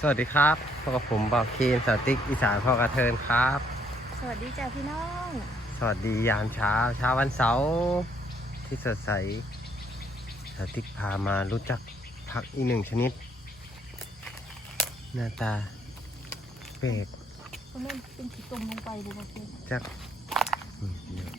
สวัสดีครับพบกับผมบอกเคนสติกอีสานพ่อกระเทินครับ สวัสดีจ้าพี่น้อง สวัสดียามเช้าเช้าวันเสาร์ที่สดใสสติกพามารู้จักผักอีกหนึ่งชนิด หน้าตาแปลกก็เล่นเป็นขีดตมลงไปดูมาเป็นจักอืมเนี่ย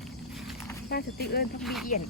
น่าสติเอิญพักบีเอียน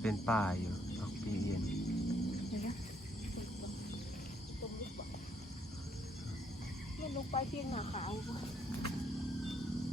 เป็นป่าอยู่ผักปีเอียน เดี๋ยวนะตมลึกกว่าเลงไปเพียงหนาขาว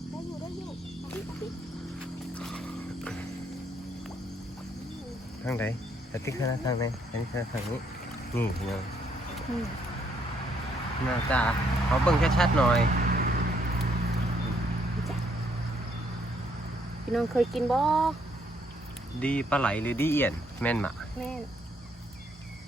ได้อยู่ได้อยู่เอาดิเอาดิทางไหนสติกข้างหน้าทางไหนอันนี้ทางนี้นี่พี่น้องน่าตาเขาเบิ่งชัดๆหน่อย พี่น้องเคยกินบ่ดีปลาไหลหรือดีเอียน แม่นหมาแม่น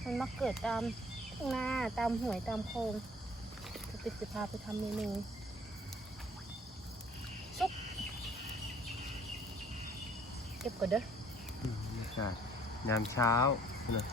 มันมักเกิดตามทุ่งนาตามหวยตามโคง สติจะพาไปทำเมนูซุปเก็บก่อนเด้ออืมบรรยากาศยามเช้านะ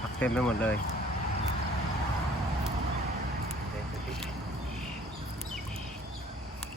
ผักเต็มไปหมดเลย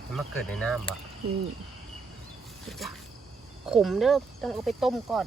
มันมาเกิดในน้ำปะนี่จ้ะขมเด้อต้องเอาไปต้มก่อน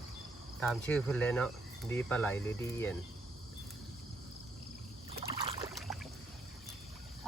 ตามชื่อเพิ่นเลยเนาะดีปลาไหลหรือดีเอียน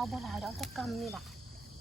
เอาบหลายแล้วเอาสักกำนี่แหละ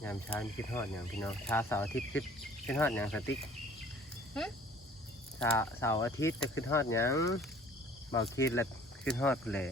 ยามเช้านี่คิดฮอดอย่างพี่น้องเช้าเสาร์อาทิตย์คิดคิดฮอดอย่างสติ๊กหึเช้าเสาร์อาทิตย์จะขึ้นฮอดอย่างเบาคิดละขึ้นฮอดเพนแหละ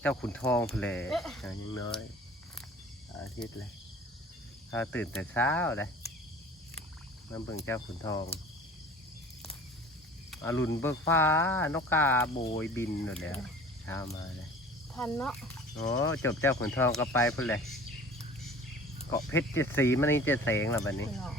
เจ้าขุนทองเพนแหละอย่างยังน้อยเสาร์อาทิตย์เลยถ้าตื่นแต่เช้าเลยมาเบิ่งเจ้าขุนทองอรุณเบิกฟ้านกกาโบยบินหมดแล้วเช้ามาเลย ทันเนาะโอ้จบเจ้าขุนทองก็ไปพุ่นเลยเกาะเพชรเจ็ดสีมันนี่เจ็ดแสงแล้วบัดนี้พี่น้อง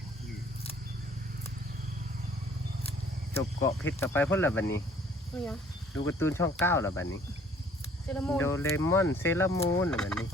จบเกาะเพชรก็ไปพุ่นแล้วบัดนี้นี่ยังดูการ์ตูนช่องเก้าแล้วบัดนี้ เซรามูนโดเรมอนเซรามูนแล้วบัดนี้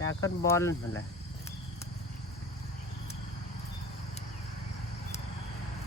ดากอนบอลมันแหละ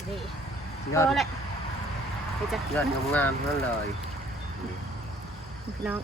นี่ยพออดแหละไปจ้ะ ยอดงามๆนั่นเลยนี่ พี่น้อง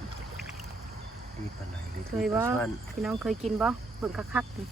ดีปลาไหลหรือเคดียปบ่ลาช่อนพี่น้องเคยกินบ่เบิ่งคักๆนี่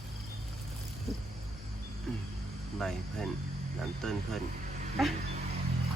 ใบเพิ่นน้ำต้นเพิ่น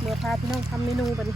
เดี๋ยวพาพี่น้องทำเมนูกัน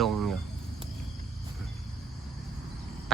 ดงอยู่ไป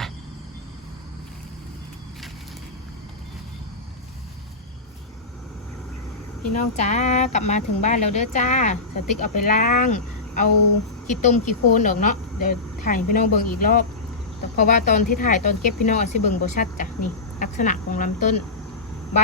พี่น้องจ้ากลับมาถึงบ้านแล้วเด้อจ้าสติ๊กเอาไปล้าง เอา ขี้ต้มขี้โคลนออกเนาะเดี๋ยวถ่ายพี่น้องเบิ่งอีกรอบแต่เพราะว่าตอนที่ถ่ายตอนเก็บพี่น้องอาจสิเบิ่งบ่ชัดจ้ะนี่ ลักษณะของลำต้น ใบ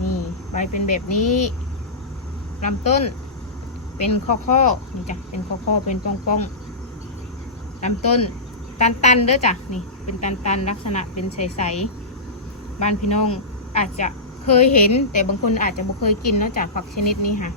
นี่ใบเป็นแบบนี้ลำต้น เป็นข้อข้อๆนี่จ้ะเป็นข้อข้อๆเป็นป้องป้องๆลำต้นตันตันๆเด้อจ้ะนี่ เป็นตันตันๆลักษณะเป็นใสๆบ้านพี่น้องอาจจะเคยเห็น แต่บางคนอาจจะบ่เคยกินเนาะจากผักชนิดนี้ค่ะ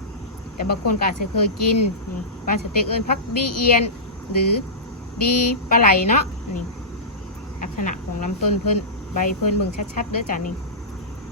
แต่บางคนก็อาจจะเคยกินนี่บ้านสเต็กเอิญพักบีเอียน หรือดีปลาไหลเนาะนี่ลักษณะของลำต้นเพิ่นใบเพิ่นเบิ่งชัดๆเด้อจ้ะนี่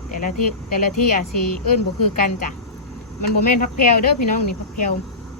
แต่ละที่แต่ละที่อาจสิเอิ้นบ่คือกันจ้ะมันบ่แม่นพักแพรวเด้อพี่น้องนี่พักแพรว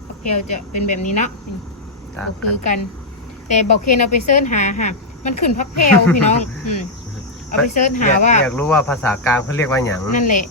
พักแพรวจะเป็นแบบนี้เนาะนี่ต่างบ่กัคืนอกัน แต่บอกเคนเอาไปเสิร์ชหาค่ะมันขึ้นพักแพรวพี่น้อง อืมเอาไปเสิร์ชหาอยกว่าอยากรู้ว่าภาษากลางเขาเรียกว่าหยังนั่นแหละ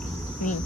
นี่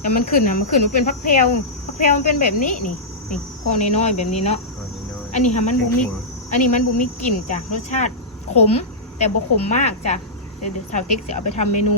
แต่มันขึ้นนะมันขึ้นว่าเป็นพักแพรวพักแพรวมันเป็นแบบนี้นี่นี่พอน้อยๆแบบนี้เนาะอ๋อน้อยๆอันนี้ค่ะมันบ่มีเข่งอันนี้มันบ่มีกลิ่นจ้ะรสชาติขม แต่บ่ขมมากจ้ะเดี๋ยวเดี๋ยวชาวติ๊กจะเอาไปทำเมนู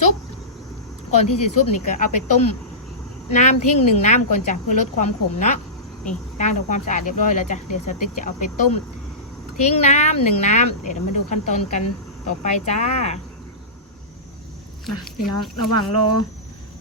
ซุปก่อนที่จะซุปนี่ก็เอาไปต้มน้ำทิ้งหนึ่งน้ำก่อนจ้ะเพื่อลดความขมเนาะนี่ล้างทำความสะอาดเรียบร้อยแล้วจ้ะเดี๋ยวสติ๊กจะเอาไปต้ม ทิ้งน้ำหนึ่งน้ำเดี๋ยวเรามาดูขั้นตอนกันต่อไปจ้านะพี่น้องระหว่างรอ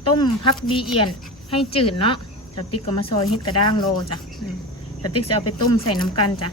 ต้มพักบีเอียนให้จืดเนาะสติ๊กก็มาซอยเห็ดกระด้างโรจ้ะอืมสติ๊กจะเอาไปต้มใส่น้ำกันจ้ะ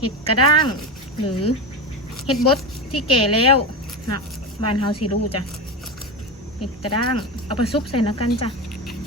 เห็ดกระด้าง หรือเห็ดบดที่แก่แล้วนะบ้านเฮาสิรู้จ้ะเห็ดกระด้าง เอาไปซุปใส่น้ำกันจ้ะ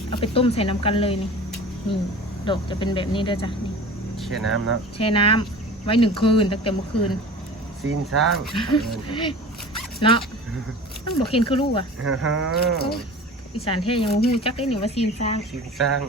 เอาไปต้มใส่น้ำกันเลยนี่นี่ดอกจะเป็นแบบนี้เด้อจ้ะนี่เชี่ยน้ำเนาะแช่น้ำไว้หนึ่งคืนตั้งแต่เมื่อคืนซีนช้างเนาะต้องบอกเคนคือลูกอะเอออีสานเท่ยังบ่ฮู้จักได้นี่ว่าซีนสร้างชิ้นสร้าง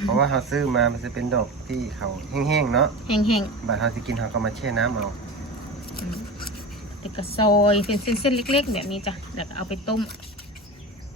เพราะว่าเขาซื้อมามันจะเป็นดอกที่เขาแห้งๆเนาะแห้งบัดเขาสิกินเขาก็มาแช่น้ำเอาๆอืมแต่ก็ซอยเป็นเส้นๆเล็กๆแบบนี้จ้ะแล้วก็เอาไปต้ม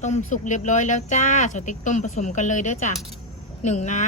ต้มสุกเรียบร้อยแล้วจ้าสติ๊กต้มผสมกันเลยเด้อจ้ะหนึ่งน้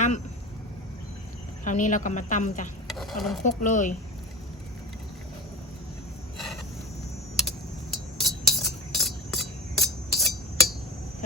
ำคราวนี้เราก็มาตำจ้ะเอาลงครกเลย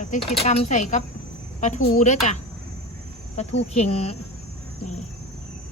สติ๊กสิตำใส่กับปลาทูด้อจ้ะปลาทูเข่งนี่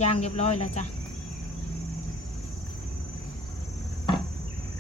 ย่างเรียบร้อยแล้วจ้ะ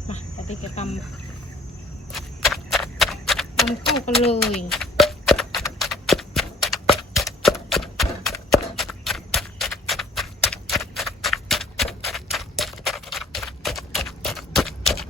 มาสติ๊กจะตำทำเข้ากันเลย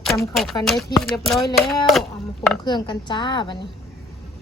ทำเข้ากันได้ที่เรียบร้อยแล้ว เอามาปรุงเครื่องกันจ้าบันนี้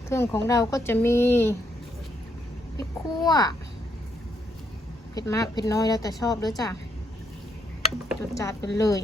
เครื่องของเราก็จะมีพริกขั่วเผ็ดมากเผ็ดน้อยแล้วแต่ชอบด้วยจ้ะจุดจัดไปเลย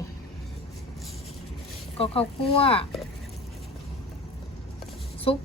ก็ข้าวคั่ว ซุป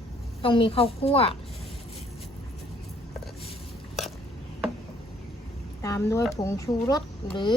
ต้องมีข้าวคั่ว ตามด้วยผงชูรสหรือ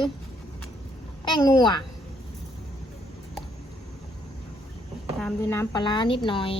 แป้งนัว ตามด้วยน้ำปลานิดหน่อย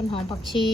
ต้นหอมผักชี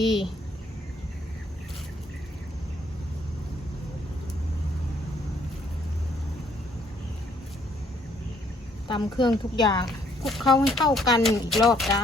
ตำเครื่องทุกอย่างคลุกเข้าให้เข้ากันอีกรอบจ้า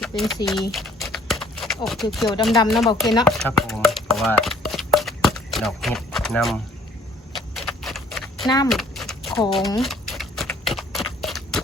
จะเป็นสีออกเขียวๆดำๆนะบอกเกนเนาะครับผมเพราะว่าดอกเห็ดนำ น้ำของ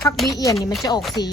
พักบีเอียนนี่มันจะออกสี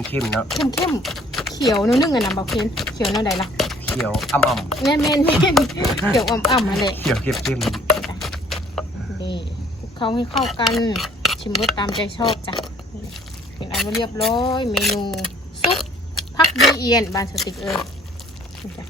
ำเข้มๆเนาะเข้มๆเขียวนิดนึงอะนะบอกเกนเขียวแนวใดล่ะเขียวอ่ำแม่นแม่นแม่นเขียวอ่ำๆมาเลย ๆเขียวเข้มนี่คลุกเข้าให้เข้ากันชิมรสตามใจชอบจ้ะนี่เป็นอันว่าเรียบร้อย เมนูซุปพักดีเอียนบานสติกเอยนี่จ้ะ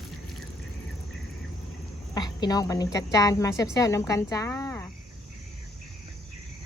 ไปพี่น้องบันนี้จัดจานมาแซ่บๆน้ำกันจ้าๆ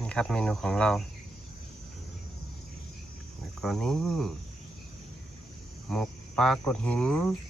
นี่ครับเมนูของเรา แล้วก็นี่หมกปลากดหิน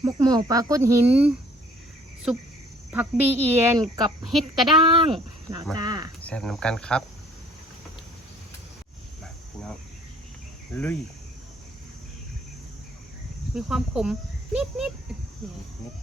หมกหมูปลากดหิน ซุปผักบีเอียนกับเห็ดกระด้างเนาะจ้าแซ่บน้ำกันครับมาพี่น้องลุยมีความขมนิดนิดนี่นิด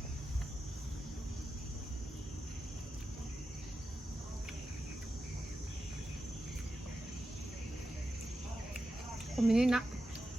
ขมนิดนะ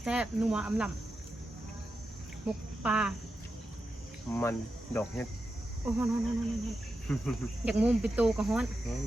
แซ่บนัวอำลำหมกปลามันดอกเห็ดโอ้โหนอนนอนนอนอยากมุมไปโตกับฮ้อนเฮ้ย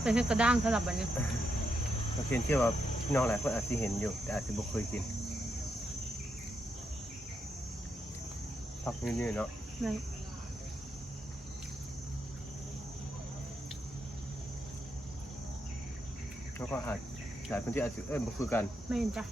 เป็นแค่กระด้างสำหรับแบบนี้เราเพียนเชื่อว่าพี่น้องหลายคนอาจจะเห็นอยู่ แต่อาจจะบ่เคยกินผักนี่ๆเนาะ เลยแล้วก็อาจหลายคนที่อาจจะเอิ้นบ่คือกันไม่เห็นจ้ะ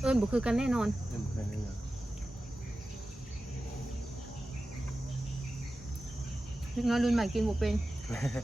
เอิญบุคือกันแน่นอน เอิ้นบ่คือกันแน่นอนเล็กน้อยรุ่นใหม่กินบุเป็น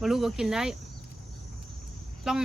บ่รู้ว่ากินได้ ต้อง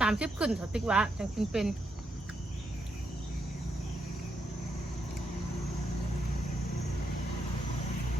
สามสิบขึ้นสติ๊กวะจังกินเป็น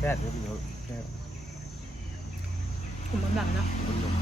ซ่บเด้อพี่น้องแซ่บผมแบบนะมันดก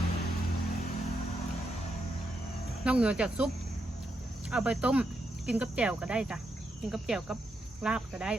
นอกเหนือจากซุป เอาไปต้ม กินกับแจ่วก็ได้จ้ะ กินกับแจ่วกับลาบก็ได้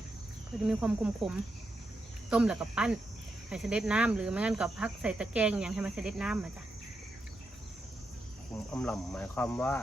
ก็จะมีความขมๆ ต้มแล้วก็ปั้น ให้เสด็จน้ำหรือไม่งั้นก็พักใส่ตะแกรงอย่างให้มันเสด็จน้ำมาจ้ะขมอำลำหมายความว่า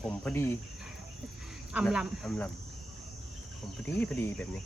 ขมพอดีอำลอำลำขมพอดีพอดีแบบนี้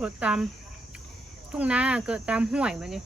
เกิดตามทุ่งนาเกิดตามห้วยแบบนี้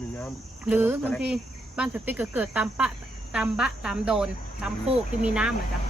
มีน้ำหรือบางทีบ้านสติ๊กก็เกิดตามปะตามบะตามโดน ตามโคกที่มีน้ำอะจ้ะ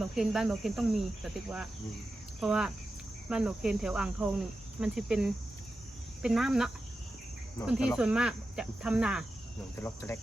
บอกเคนบ้านบอกเคนต้องมีสติกว่าอืมเพราะว่าบ้านบอกเคนแถวอ่างทองนี่มันจะเป็นเป็นน้ำเนาะหนองพื้นที่ตะล็อกส่วนมากจะทำนาหนองตะล็อกตะเล็ก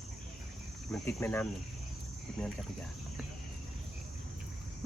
มันติดแม่น้ำหนึ่งติดแม่น้ำเจ้าพระยา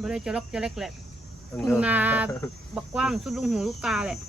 บ่ได้จะล็อกจะเล็กแหละเอิ่งทุ่งเด้อนาบักกว้างสุดลุงหูลูกกาแหละ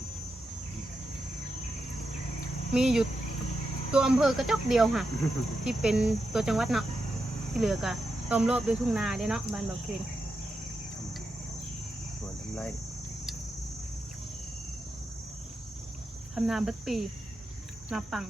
มีอยู่ตัวอำเภอกระจอกเดียวค่ะ ที่เป็นตัวจังหวัดเนาะที่เหลือก็ตอมรอบด้วยทุ่งนาเด้เนาะบ้านบอกเคนสวนทำไรทำนาเบัดปี นาปัง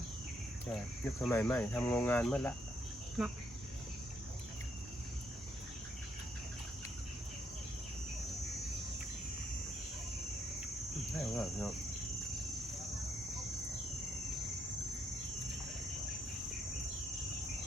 ใช่ยุคสมัยใหม่ทำโรงงานเมื่อละเนาะ ใช่ว่าเนาะ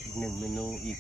อีกหนึ่งเมนูอีก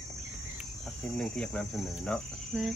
พักชิ้นหนึ่งที่อยากนำเสนอเนาะนะ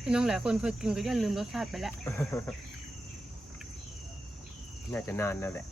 พี่น้องหลายคนเคยกินก็อย่าลืมรสชาติไปแล้ว น่าจะนานแล้วแหละ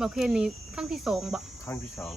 บอกเคนนี้ครั้งที่สองบอก ครั้งที่สอง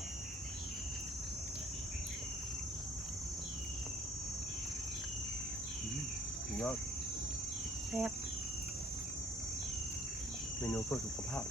อืม ยอดแซ่บเมนูเพื่อสุขภาพ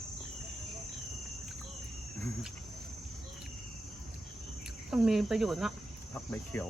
ต้องมีประโยชน์เนาะพักใบเขียว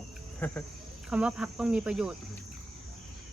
คำว่าผักต้องมีประโยชน์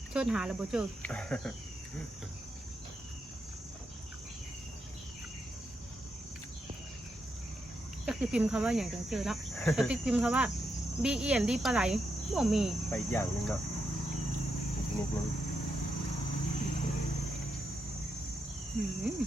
เชิญหาแล้วบ่เจอก็คือพิมพ์คำว่าอย่างจังเจอเนาะแต่ติ๊กพิมพ์คำว่า บีเอียนดีปลาไหลบ่มีไปอีกอย่างหนึ่งเนาะ อีกชนิดหนึงหืม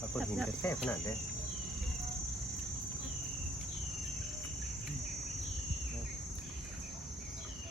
ปรากฏเห็นจะแซ่บขนาดได้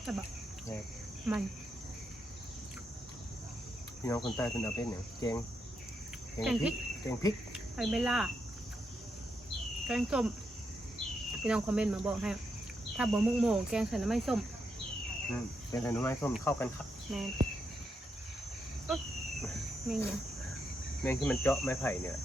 จะบอกแซ่บมันพี่น้องคนใต้เป็นเอาเป็นอย่างแกงแกงพริกแกงพริกไปเบลล่าแกงส้มพี่น้องคอมเมนต์มาบอกให้ ถ้าบ่มุกโมงแกงใส่น้ำไม่ส้ม อืม เป็นแต่หน่อไม้ส้มเข้ากันครับแมนอ๊ะแมงหยังแมงที่มันเจาะไม้ไผ่เนี่ย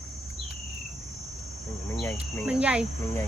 แมงใหญ่แมงมันใหญ่ แมงใหญ่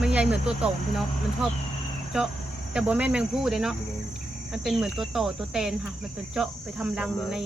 มันใหญ่เหมือนตัวโต่งพี่น้องมันชอบเจาะแต่บ่แม่นแมงผู้เด้เนาะแมงใหญ่มันเป็นเหมือนตัวต่อตัวแตนค่ะ มันเป็นเจาะไปทำรังอยู่ใน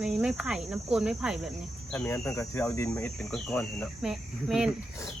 ในไม้ไผ่น้ำโกนไม้ไผ่แบบนี้ถ้าไม่งั้นเพิ่นก็จะเอาดินมาเอ็ดเป็นก้อนๆเห็นเนาะ แม่แม่น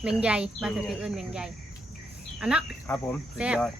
แมงใหญ่บ้านจะเอิ้นแมงใหญ่ อันนั้นครับผมสุแซ่ดบยอด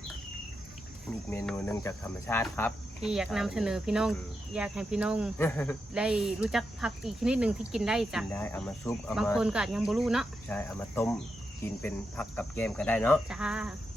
มีอีกเมนูหนึ่งจากธรรมชาติครับ ที่อยากนำเสนอพี่น้องอืมอยากให้พี่น้อง ได้รู้จักผักอีกชนิดหนึ่งที่กินได้กิจ้ะนได้เอามาซุปเอาบางมาคนก็อาจยังบ่รู้เนาะใช่เอามาต้มกินเป็นผักกับแกมก็ได้เนาะจ้า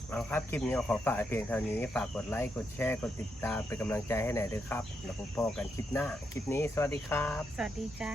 เอาครับคลิปนี้ขอฝากเพียงเท่านี้ฝากกดไลค์กดแชร์กดติดตามเป็นกำลังใจให้หน่อยด้วยครับ แล้วพบกันคลิปหน้า คลิปนี้สวัสดีครับ สวัสดีจ้า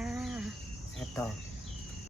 แซ่บต่อ